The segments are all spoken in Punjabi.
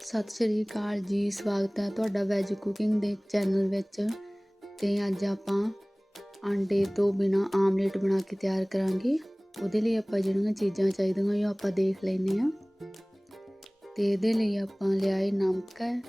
ਸਤਿ ਸ਼੍ਰੀ ਅਕਾਲ ਜੀ, ਸਵਾਗਤ ਹੈ ਤੁਹਾਡਾ ਵੈਜ ਕੁਕਿੰਗ ਦੇ ਚੈਨਲ ਵਿੱਚ। ਤੇ ਅੱਜ ਆਪਾਂ ਆਂਡੇ ਤੋਂ ਬਿਨਾ ਆਮਲੇਟ ਬਣਾ ਕੇ ਤਿਆਰ ਕਰਾਂਗੇ। ਉਹਦੇ ਲਈ ਆਪਾਂ ਜਿਹੜੀਆਂ ਚੀਜ਼ਾਂ ਚਾਹੀਦੀਆਂ ਉਹ ਆਪਾਂ ਦੇਖ ਲੈਨੇ ਆ ਤੇ ਇਹਦੇ ਲਈ ਆਪਾਂ ਲਿਆਏ ਨਮਕ ਹੈ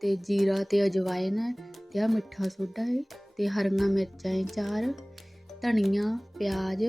ਤੇ ਜੀਰਾ ਤੇ ਅਜਵਾਇਨ ਹੈ ਤੇ ਆ ਮਿੱਠਾ ਸੋਡਾ ਹੈ ਤੇ ਹਰੀਆਂ ਮਿਰਚਾਂ ਹੈ ਚਾਰ, ਧਨੀਆ, ਪਿਆਜ਼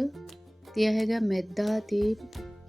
ਤੇ ਇਹ ਹੈਗਾ ਮੈਦਾ ਤੇ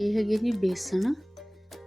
ਇਹ ਹੈਗੇ ਜੀ ਬੇਸਣ।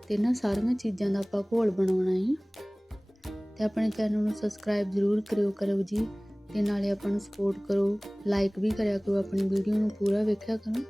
ਤੇ ਨਾ ਸਾਰੀਆਂ ਚੀਜ਼ਾਂ ਦਾ ਆਪਾਂ ਘੋਲ ਬਣਾਉਣਾ ਹੈ ਤੇ ਆਪਣੇ ਚੈਨਲ ਨੂੰ ਸਬਸਕ੍ਰਾਈਬ ਜ਼ਰੂਰ ਕਰਿਓ ਕਰੋ ਜੀ ਤੇ ਨਾਲੇ ਆਪਾਂ ਨੂੰ ਸਪੋਰਟ ਕਰੋ। ਲਾਈਕ ਵੀ ਕਰਿਆ ਕਰੋ ਆਪਣੀ ਵੀਡੀਓ ਨੂੰ, ਪੂਰਾ ਵੇਖਿਆ ਕਰੋ।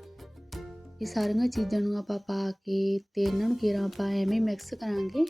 ਇਹ ਸਾਰੀਆਂ ਚੀਜ਼ਾਂ ਨੂੰ ਆਪਾਂ ਪਾ ਕੇ ਤੇ ਇਹਨਾਂ ਨੂੰ ਕਿਰਾਂ ਆਪਾਂ ਐਵੇਂ ਮਿਕਸ ਕਰਾਂਗੇ,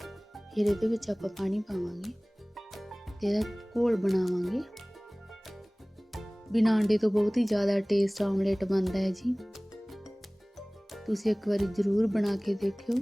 ਫਿਰ ਇਹਦੇ ਵਿੱਚ ਆਪਾਂ ਪਾਣੀ ਪਾਵਾਂਗੇ ਤੇ ਇਹਦਾ ਘੋਲ ਬਣਾਵਾਂਗੇ। ਬਿਨਾਂ ਅੰਡੇ ਤੋਂ ਬਹੁਤ ਹੀ ਜ਼ਿਆਦਾ ਟੇਸਟ ਆਮਲੇਟ ਬਣਦਾ ਹੈ ਜੀ। ਤੁਸੀਂ ਇੱਕ ਵਾਰੀ ਜ਼ਰੂਰ ਬਣਾ ਕੇ ਦੇਖਿਓ।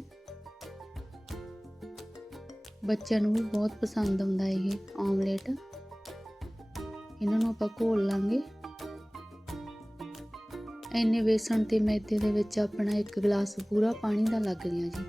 ਬੱਚਿਆਂ ਨੂੰ ਵੀ ਬਹੁਤ ਪਸੰਦ ਆਉਂਦਾ ਇਹ ਆਮਲੇਟ। ਇਹਨਾਂ ਨੂੰ ਆਪਾਂ ਘੋਲ ਲਾਂਗੇ। ਇੰਨੇ ਵੇਸਣ ਤੇ ਮੈਦੇ ਦੇ ਵਿੱਚ ਆਪਣਾ ਇੱਕ ਗਲਾਸ ਪੂਰਾ ਪਾਣੀ ਦਾ ਲੱਗ ਗਿਆ ਜੀ।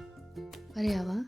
ਭਰਿਆ ਵਾ।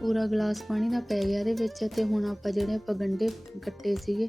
ਪੂਰਾ ਗਲਾਸ ਪਾਣੀ ਦਾ ਪੈ ਗਿਆ ਇਹਦੇ ਵਿੱਚ ਤੇ ਹੁਣ ਆਪਾਂ ਜਿਹੜੇ ਆਪਾਂ ਗੰਡੇ ਕੱਟੇ ਸੀਗੇ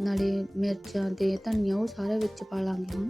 ਨਾਲੇ ਮਿਰਚਾਂ ਤੇ ਧਨੀਆ ਉਹ ਸਾਰਾ ਵਿੱਚ ਪਾ ਲਾਂਗੇ ਹੁਣ।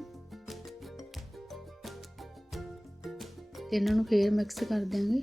ਤੇ ਇਹਨਾਂ ਨੂੰ ਫੇਰ ਮਿਕਸ ਕਰ ਦਿਆਂਗੇ।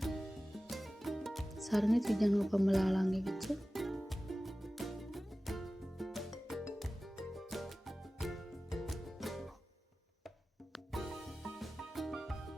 ਸਾਰੀਆਂ ਚੀਜ਼ਾਂ ਨੂੰ ਆਪਾਂ ਮਿਲਾ ਲਾਂਗੇ ਵਿੱਚ।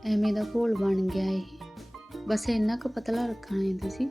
ਐਵੇਂ ਦਾ ਘੋਲ ਬਣ ਗਿਆ ਇਹ। ਬਸ ਇੰਨਾ ਕੁ ਪਤਲਾ ਰੱਖਣਾ ਹੈ ਤੁਸੀਂ।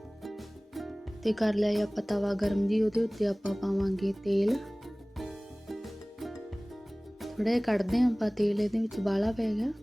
ਤੇ ਕਰ ਲਿਆ ਆਪਾਂ ਤਵਾ ਗਰਮ ਜੀ, ਉਹਦੇ ਉੱਤੇ ਆਪਾਂ ਪਾਵਾਂਗੇ ਤੇਲ। ਥੋੜਾ ਜਿਹਾ ਕੱਢਦੇ ਹਾਂ ਆਪਾਂ, ਤੇਲ ਇਹਦੇ ਵਿੱਚ ਬਾਲਾ ਪੈ ਗਿਆ।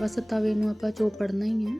ਬਸ ਤਵੇ ਨੂੰ ਆਪਾਂ ਚੋਪੜਨਾ ਹੀ ਹੈ।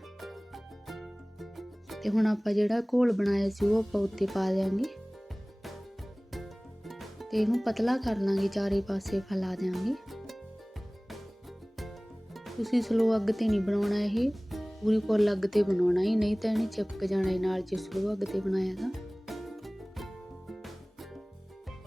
ਤੇ ਹੁਣ ਆਪਾਂ ਜਿਹੜਾ ਘੋਲ ਬਣਾਇਆ ਸੀ, ਉਹ ਆਪਾਂ ਉੱਤੇ ਪਾ ਦਿਆਂਗੇ। ਤੇ ਇਹਨੂੰ ਪਤਲਾ ਕਰ ਲਾਂਗੇ, ਚਾਰੇ ਪਾਸੇ ਫੈਲਾ ਦਿਆਂਗੇ। ਤੁਸੀਂ ਸਲੋ ਅੱਗ ਤੇ ਨਹੀਂ ਬਣਾਉਣਾ ਇਹ। ਪੂਰੀ ਫੁੱਲ ਅੱਗ ਤੇ ਬਣਾਉਣਾ ਹੀ, ਨਹੀਂ ਤਾਂ ਇਹਨੇ ਚਿਪਕ ਜਾਣਾ ਇਹ ਨਾਲ ਜੇ ਸਲੋ ਅੱਗ ਤੇ ਬਣਾਇਆ ਤਾਂ।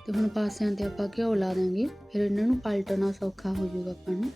ਤੇ ਹੁਣ ਪਾਸਿਆਂ ਤੇ ਆਪਾਂ ਘਿਓ ਲਾ ਦਾਂਗੇ। ਫਿਰ ਇਹਨਾਂ ਨੂੰ ਪਲਟਣਾ ਸੌਖਾ ਹੋ ਜਾਊਗਾ ਆਪਾਂ ਨੂੰ।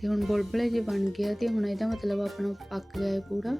ਤੇ ਹੁਣ ਬੁਲਬੁਲੇ ਜੇ ਬਣ ਗਿਆ ਤੇ ਹੁਣ ਇਹਦਾ ਮਤਲਬ ਆਪਣਾ ਪੱਕ ਗਿਆ ਹੈ ਪੂਰਾ।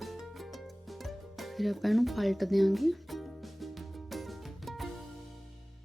ਫਿਰ ਆਪਾਂ ਇਹਨੂੰ ਪਲਟ ਦਿਆਂਗੇ।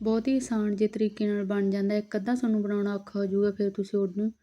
ਬਹੁਤ ਹੀ ਆਸਾਨ ਜੇ ਤਰੀਕੇ ਨਾਲ ਬਣ ਜਾਂਦਾ, ਇੱਕ ਅੱਧਾ ਤੁਹਾਨੂੰ ਬਣਾਉਣਾ ਔਖਾ ਹੋ ਜਾਊਗਾ, ਫਿਰ ਤੁਸੀਂ ਉਹਨੂੰ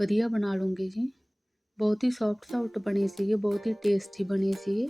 ਵਧੀਆ ਬਣਾ ਲਓਗੇ ਜੀ। ਬਹੁਤ ਹੀ ਸੌਫਟ ਸੌਫਟ ਬਣੇ ਸੀਗੇ, ਬਹੁਤ ਹੀ ਟੇਸਟੀ ਬਣੇ ਸੀਗੇ।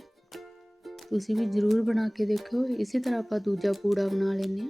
ਤੁਸੀਂ ਵੀ ਜ਼ਰੂਰ ਬਣਾ ਕੇ ਦੇਖਿਓ। ਇਸੇ ਤਰ੍ਹਾਂ ਆਪਾਂ ਦੂਜਾ ਪੂੜਾ ਬਣਾ ਲੈਂਦੇ ਹਾਂ।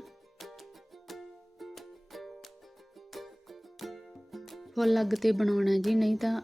ਫੁੱਲ ਅੱਗ ਤੇ ਬਣਾਉਣਾ ਜੀ, ਨਹੀਂ ਤਾਂ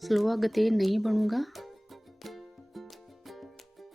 ਸਲੋ ਅੱਗ ਤੇ ਨਹੀਂ ਬਣੂਗਾ।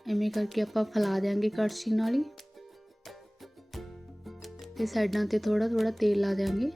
ਐਵੇਂ ਕਰਕੇ ਆਪਾਂ ਫਲਾ ਦੇਾਂਗੇ ਕੜਛੀ ਨਾਲ ਹੀ। ਤੇ ਸਾਈਡਾਂ ਤੇ ਥੋੜਾ ਥੋੜਾ ਤੇਲ ਲਾ ਦੇਾਂਗੇ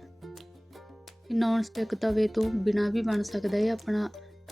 ਇਹ ਨੌਨ ਸਟਿਕ ਤਵੇ ਤੋਂ ਬਿਨਾ ਵੀ ਬਣ ਸਕਦਾ ਹੈ ਆਪਣਾ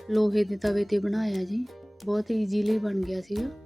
ਲੋਹੇ ਦੇ ਤਵੇ ਤੇ ਬਣਾਇਆ ਜੀ। ਬਹੁਤ ਈਜ਼ੀਲੀ ਬਣ ਗਿਆ ਸੀਗਾ।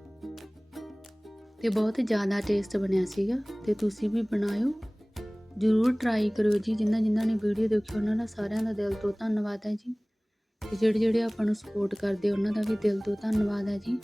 ਤੇ ਬਹੁਤ ਜ਼ਿਆਦਾ ਟੇਸਟ ਬਣਿਆ ਸੀਗਾ ਤੇ ਤੁਸੀਂ ਵੀ ਬਣਾਇਓ। ਜ਼ਰੂਰ ਟਰਾਈ ਕਰਿਓ ਜੀ, ਜਿਨ੍ਹਾਂ ਜਿਨ੍ਹਾਂ ਨੇ ਵੀਡੀਓ ਦੇਖੀ ਉਹਨਾਂ ਦਾ ਸਾਰਿਆਂ ਦਾ ਦਿਲ ਤੋਂ ਧੰਨਵਾਦ ਹੈ ਜੀ। ਤੇ ਜਿਹੜੇ ਜਿਹੜੇ ਆਪਾਂ ਨੂੰ ਸਪੋਰਟ ਕਰਦੇ ਉਹਨਾਂ ਦਾ ਵੀ ਦਿਲ ਤੋਂ ਧੰਨਵਾਦ ਹੈ ਜੀ।